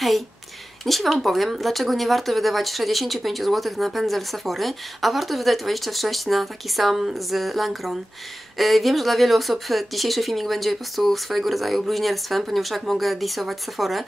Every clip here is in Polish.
Hej! Dzisiaj Wam powiem, dlaczego nie warto wydawać 65 zł na pędzel Sephory, a warto wydać 26 na taki sam z Lancron. Yy, Wiem, że dla wielu osób dzisiejszy filmik będzie po prostu swojego rodzaju bluźnierstwem, ponieważ jak mogę disować Sephorę,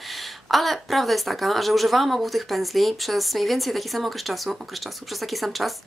ale prawda jest taka, że używałam obu tych pędzli przez mniej więcej taki sam okres czasu, okres czasu, przez taki sam czas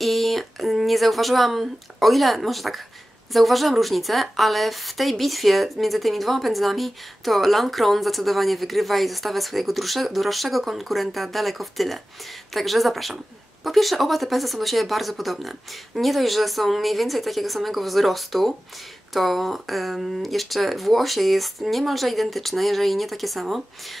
i nie zauważyłam, o ile, może tak, Zauważyłam różnicę, ale w tej bitwie między tymi dwoma pędzlami to Lancron zdecydowanie wygrywa i zostawia swojego droższego konkurenta daleko w tyle. Także zapraszam. Po pierwsze, oba te pędzle są do siebie bardzo podobne. Nie dość, że są mniej więcej takiego samego wzrostu, to um, jeszcze włosie jest niemalże identyczne, jeżeli nie takie samo.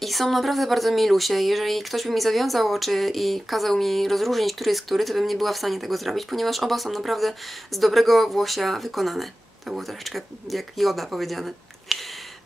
I są naprawdę bardzo milusie. Jeżeli ktoś by mi zawiązał oczy i kazał mi rozróżnić, który jest który, to bym nie była w stanie tego zrobić, ponieważ oba są naprawdę z dobrego włosia wykonane. To było troszeczkę jak joda powiedziane.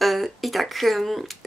E, I tak,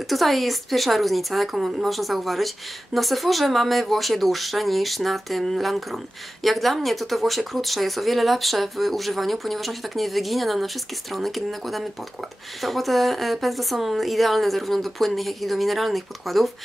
tutaj jest pierwsza różnica, jaką można zauważyć. Na Sephorze mamy włosie dłuższe niż na tym Lancron. Jak dla mnie to to włosie krótsze jest o wiele lepsze w używaniu, ponieważ on się tak nie wygina nam na wszystkie strony, kiedy nakładamy podkład. To, bo te e, pędzle są idealne zarówno do płynnych, jak i do mineralnych podkładów.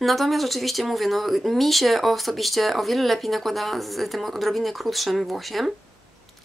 Natomiast rzeczywiście mówię, no mi się osobiście o wiele lepiej nakłada z tym odrobinę krótszym włosiem.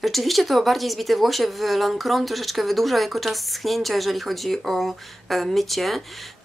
Rzeczywiście to bardziej zbite włosie w Lancron troszeczkę wydłuża jako czas schnięcia, jeżeli chodzi o e, mycie.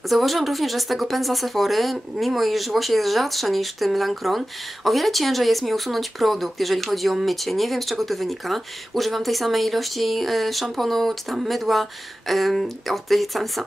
Zauważyłam również, że z tego pędzla Sephory, mimo iż włosie jest rzadsze niż w tym Lancron, o wiele ciężej jest mi usunąć produkt, jeżeli chodzi o mycie. Nie wiem z czego to wynika. Używam tej samej ilości e, szamponu czy tam mydła,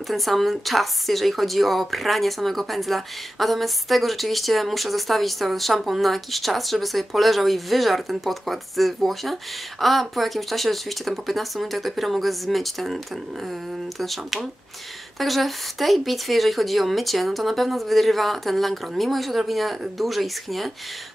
ten, sam, czas, jeżeli chodzi o pranie samego pędzla. Natomiast z tego rzeczywiście muszę zostawić ten szampon na jakiś czas, żeby sobie poleżał i wyżarł ten podkład z włosia, a po jakimś czasie, rzeczywiście tam po 15 minutach dopiero mogę zmyć ten, ten, ten szampon. Także w tej bitwie, jeżeli chodzi o mycie, no to na pewno wygrywa ten Lancron. Mimo iż odrobinę dłużej schnie,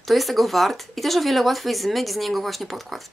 to jest tego wart i też o wiele łatwiej zmyć z niego właśnie podkład.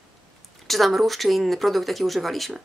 Czy tam róż, czy inny produkt, jaki używaliśmy.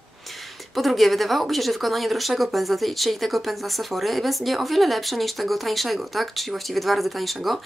Po drugie, wydawałoby się, że wykonanie droższego pędzla, czyli tego pędzla Sephory, będzie o wiele lepsze niż tego tańszego, tak? Czyli właściwie dwa razy tańszego.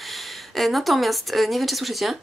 E, natomiast, e, nie wiem czy słyszycie,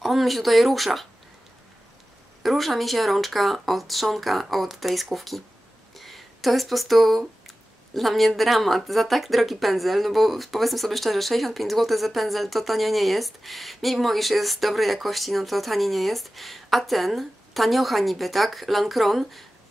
on mi się tutaj rusza. Rusza mi się rączka od trzonka od tej skówki to jest po prostu dla mnie dramat za tak drogi pędzel, no bo powiedzmy sobie szczerze, 65 zł za pędzel to tanie nie jest. Mimo iż jest dobrej jakości, no to tanie nie jest. A ten, taniocha niby, tak, Lancron,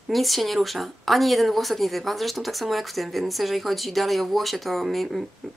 nic się nie rusza. Ani jeden włosek nie wypadł, zresztą tak samo jak w tym, więc jeżeli chodzi dalej o włosie, to my,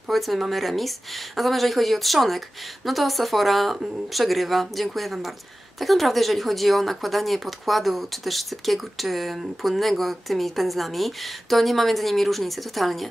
powiedzmy mamy remis. Natomiast jeżeli chodzi o trzonek, no to Sephora przegrywa. Dziękuję Wam bardzo. Tak naprawdę, jeżeli chodzi o nakładanie podkładu, czy też sypkiego, czy płynnego tymi pędzlami, to nie ma między nimi różnicy, totalnie.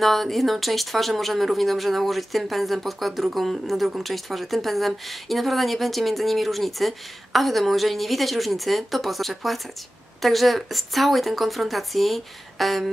Na jedną część twarzy możemy równie dobrze nałożyć tym pędzlem podkład, drugą, na drugą część twarzy tym pędzlem i naprawdę nie będzie między nimi różnicy, a wiadomo, jeżeli nie widać różnicy, to po co przepłacać? Także z całej tej konfrontacji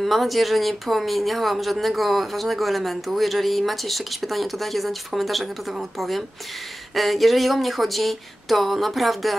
mam nadzieję, że nie pomieniałam żadnego ważnego elementu. Jeżeli macie jeszcze jakieś pytania, to dajcie znać w komentarzach, na pewno Wam odpowiem. E, jeżeli o mnie chodzi, to naprawdę,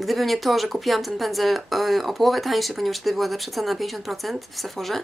gdyby nie to, że kupiłam ten pędzel e, o połowę tańszy, ponieważ wtedy była ta przecena 50% w Sephorze,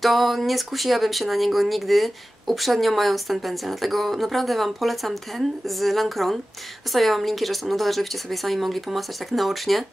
to nie skusiłabym się na niego nigdy, uprzednio mając ten pędzel. Dlatego naprawdę Wam polecam ten z Lancron. Zostawiam linki, że są na dole, żebyście sobie sami mogli pomasać tak naocznie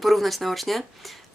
porównać naocznie.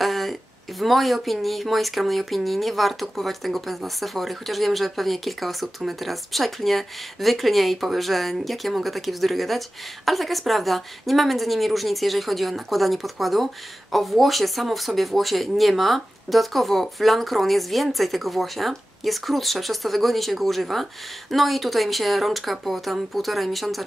E, w mojej opinii, w mojej skromnej opinii nie warto kupować tego pędzla z Sephory, chociaż wiem, że pewnie kilka osób tu mnie teraz przeklnie, wyklnie i powie, że jak ja mogę takie bzdury gadać, ale taka jest prawda. Nie ma między nimi różnicy, jeżeli chodzi o nakładanie podkładu. O włosie, samo w sobie włosie nie ma. Dodatkowo w Lancron jest więcej tego włosia, jest krótsze, przez co wygodnie się go używa. No i tutaj mi się rączka po tam półtorej miesiąca,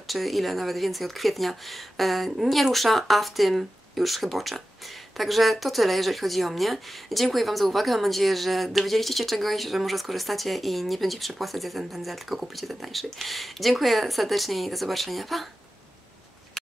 czy ile, nawet więcej od kwietnia, e, nie rusza, a w tym już chybocze. Także to tyle, jeżeli chodzi o mnie. Dziękuję Wam za uwagę. Mam nadzieję, że dowiedzieliście się czegoś, że może skorzystacie i nie będziecie przepłacać za ten pędzel, tylko kupicie ten tańszy. Dziękuję serdecznie i do zobaczenia. Pa!